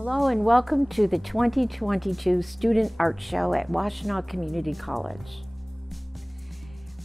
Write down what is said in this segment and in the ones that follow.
Hello and welcome to the 2022 Student Art Show at Washtenaw Community College.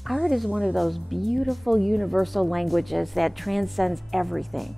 Art is one of those beautiful universal languages that transcends everything.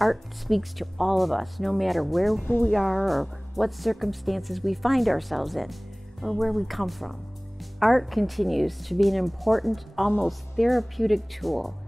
Art speaks to all of us, no matter where who we are or what circumstances we find ourselves in or where we come from. Art continues to be an important, almost therapeutic tool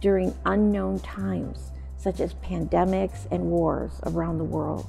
during unknown times, such as pandemics and wars around the world.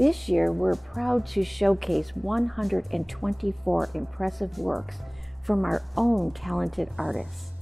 This year, we're proud to showcase 124 impressive works from our own talented artists.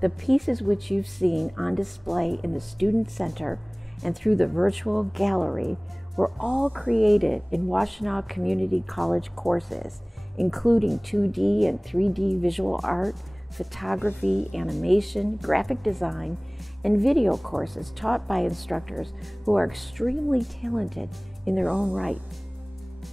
The pieces which you've seen on display in the Student Center and through the virtual gallery were all created in Washtenaw Community College courses, including 2D and 3D visual art, photography, animation, graphic design, and video courses taught by instructors who are extremely talented in their own right.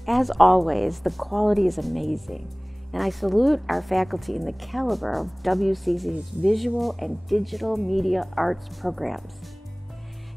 As always, the quality is amazing, and I salute our faculty in the caliber of WCC's visual and digital media arts programs.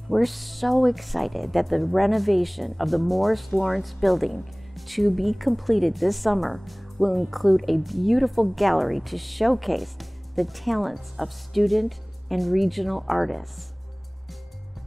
We're so excited that the renovation of the Morris Lawrence building to be completed this summer will include a beautiful gallery to showcase the talents of student and regional artists.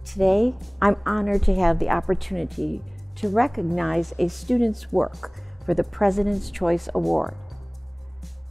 Today, I'm honored to have the opportunity to recognize a student's work for the President's Choice Award.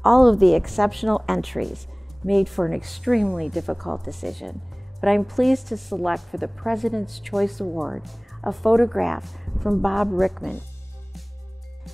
All of the exceptional entries made for an extremely difficult decision, but I'm pleased to select for the President's Choice Award a photograph from Bob Rickman.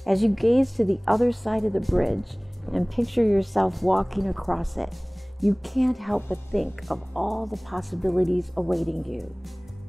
As you gaze to the other side of the bridge and picture yourself walking across it, you can't help but think of all the possibilities awaiting you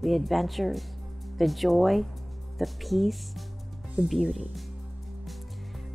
the adventures, the joy, the peace, the beauty.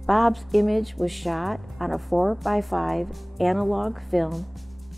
Bob's image was shot on a 4x5 analog film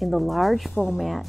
in the large format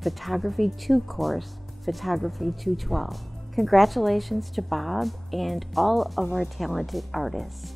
Photography 2 course, Photography 212. Congratulations to Bob and all of our talented artists.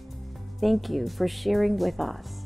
Thank you for sharing with us.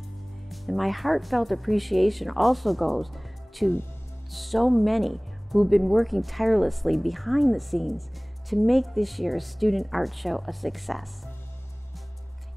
And my heartfelt appreciation also goes to so many who've been working tirelessly behind the scenes to make this year's Student Art Show a success.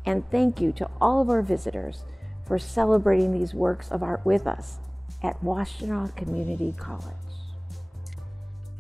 And thank you to all of our visitors for celebrating these works of art with us at Washtenaw Community College.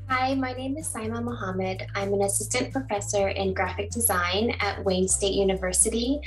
Hi, my name is Saima Mohammed. I'm an assistant professor in graphic design at Wayne State University.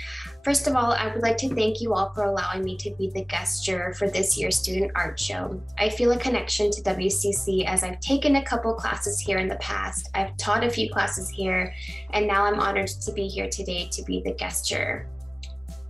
First of all, I would like to thank you all for allowing me to be the guest juror for this year's student art show. I feel a connection to WCC as I've taken a couple classes here in the past. I've taught a few classes here, and now I'm honored to be here today to be the guest juror.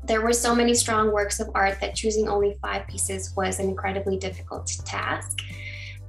There were so many strong works of art that choosing only five pieces was an incredibly difficult task.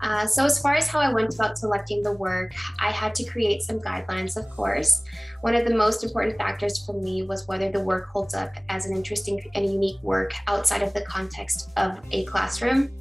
Uh, so, as far as how I went about selecting the work, I had to create some guidelines, of course. One of the most important factors for me was whether the work holds up as an interesting and unique work outside of the context of a classroom.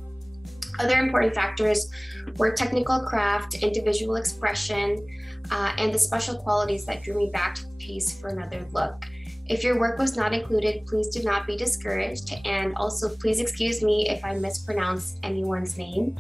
Other important factors were technical craft, individual expression, uh, and the special qualities that drew me back to the piece for another look. If your work was not included, please do not be discouraged, and also please excuse me if I mispronounce anyone's name.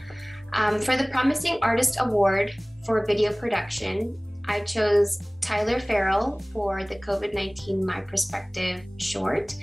Um, for the Promising Artist Award for video production, I chose Tyler Farrell for the COVID 19 My Perspective short.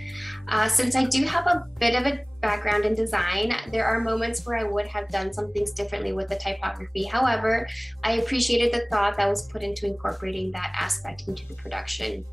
Uh, since I do have a bit of a background in design, there are moments where I would have done some things differently with the typography. However, I appreciated the thought that was put into incorporating that aspect into the production.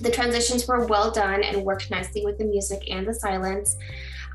The transitions were well done and worked nicely with the music and the silence.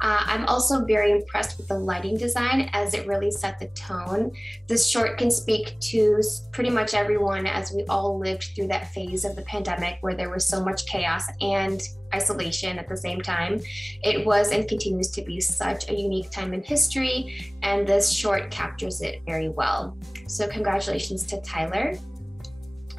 Uh, I'm also very impressed with the lighting design as it really set the tone. This short can speak to pretty much everyone as we all lived through that phase of the pandemic where there was so much chaos and isolation at the same time. It was and continues to be such a unique time in history, and this short captures it very well. So, congratulations to Tyler.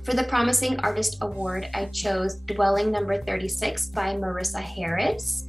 For the Promising Artist Award, I chose Dwelling Number 36 by Marissa Harris.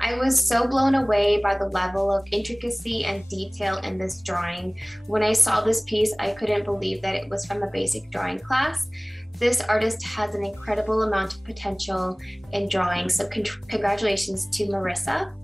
I was so blown away by the level of intricacy and detail in this drawing. When I saw this piece, I couldn't believe that it was from a basic drawing class. This artist has an incredible amount of potential in drawing, so con- congratulations to Marissa.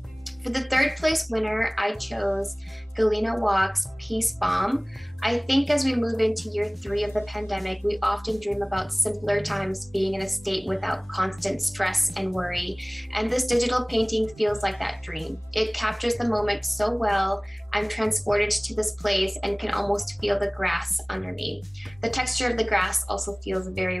For the third place winner, I chose Galena Walk's Peace Bomb. I think as we move into year three of the pandemic, we often dream about simpler times being in a state without constant stress and worry. And this digital painting feels like that dream. It captures the moment so well. I'm transported to this place and can almost feel the grass under me. The texture of the grass also feels very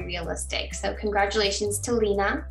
realistic. So, congratulations to Lena.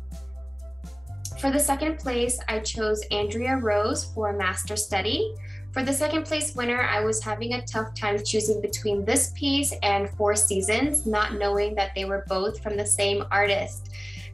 For the second place, I chose Andrea Rose for master study. For the second place winner, I was having a tough time choosing between this piece and Four Seasons, not knowing that they were both from the same artist.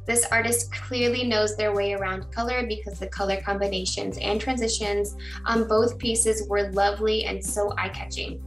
This artist clearly knows their way around color because the color combinations and transitions on both pieces were lovely and so eye catching.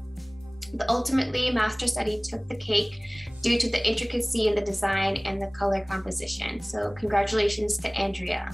Ultimately, Master Study took the cake due to the intricacy in the design and the color composition. So, congratulations to Andrea.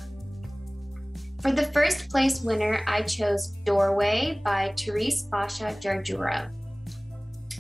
For the first place winner, I chose Doorway by Therese Basha Jarjura.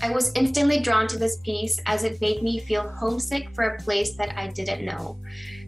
I was instantly drawn to this piece as it made me feel homesick for a place that I didn't know.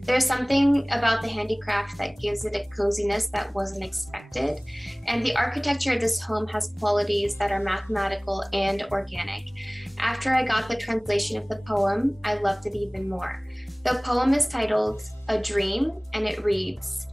There's something about the handicraft that gives it a coziness that wasn't expected, and the architecture of this home has qualities that are mathematical and organic. After I got the translation of the poem, I loved it even more. The poem is titled A Dream, and it reads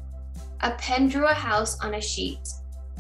A pen drew a house on a sheet.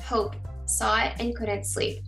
Hope saw it and couldn't sleep.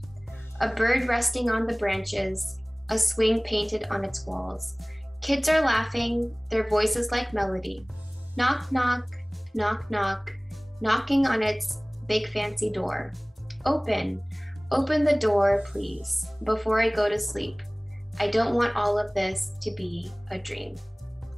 A bird resting on the branches, a swing painted on its walls. Kids are laughing, their voices like melody. Knock, knock, knock, knock, knocking on its big fancy door. Open, open the door, please, before I go to sleep. I don't want all of this to be a dream.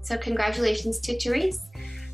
So, congratulations to Therese.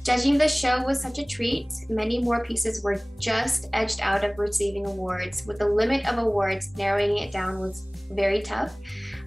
Judging the show was such a treat. Many more pieces were just edged out of receiving awards. With the limit of awards, narrowing it down was very tough.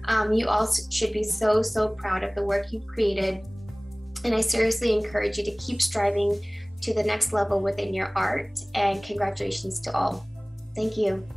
Um, you all should be so, so proud of the work you've created. And I seriously encourage you to keep striving to the next level within your art. And congratulations to all. Thank you.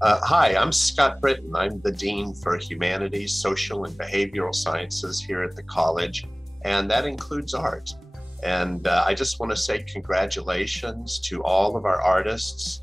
Uh, hi, I'm Scott Britton. I'm the Dean for Humanities, Social, and Behavioral Sciences here at the college, and that includes art. And uh, I just want to say congratulations to all of our artists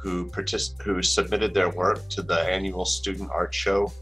who partic- who submitted their work to the annual student art show.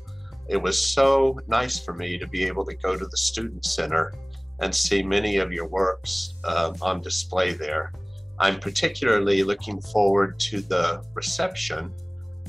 It was so nice for me to be able to go to the student center and see many of your works uh, on display there. I'm particularly looking forward to the reception,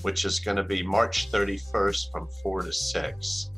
which is going to be March 31st from 4 to 6.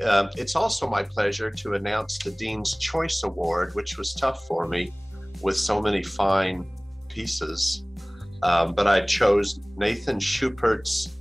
Um, it's also my pleasure to announce the Dean's Choice Award, which was tough for me with so many fine pieces. Um, but I chose Nathan Schupert's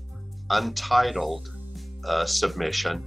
Untitled uh, submission.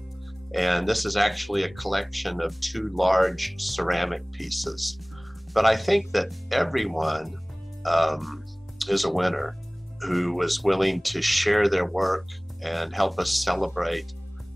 And this is actually a collection of two large ceramic pieces. But I think that everyone um, is a winner who was willing to share their work and help us celebrate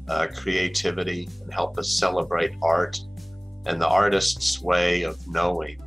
uh, creativity and help us celebrate art and the artist's way of knowing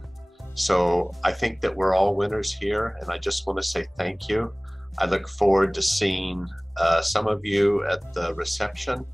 so I think that we're all winners here, and I just want to say thank you. I look forward to seeing uh, some of you at the reception.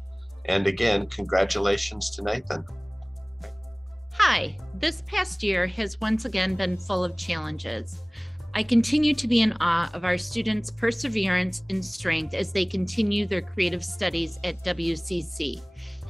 And again, congratulations to Nathan. Hi, this past year has once again been full of challenges. I continue to be in awe of our students' perseverance and strength as they continue their creative studies at WCC,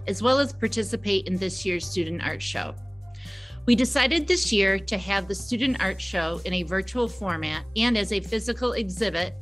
as well as participate in this year's Student Art Show. We decided this year to have the Student Art Show in a virtual format and as a physical exhibit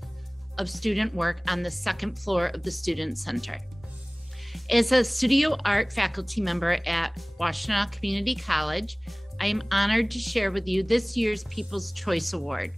of student work on the second floor of the Student Center. As a studio art faculty member at Washtenaw Community College, I am honored to share with you this year's People's Choice Award.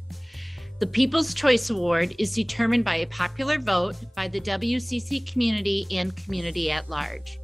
The People's Choice Award is determined by a popular vote by the WCC community and community at large.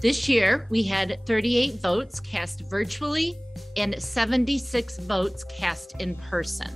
This year, we had 38 votes cast virtually and 76 votes cast in person.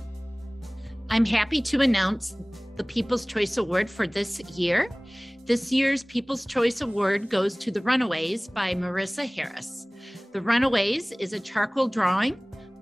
I'm happy to announce the People's Choice Award for this year. This year's People's Choice Award goes to The Runaways by Marissa Harris. The Runaways is a charcoal drawing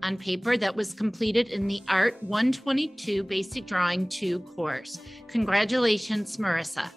on paper that was completed in the Art 122 Basic Drawing 2 course. Congratulations, Marissa.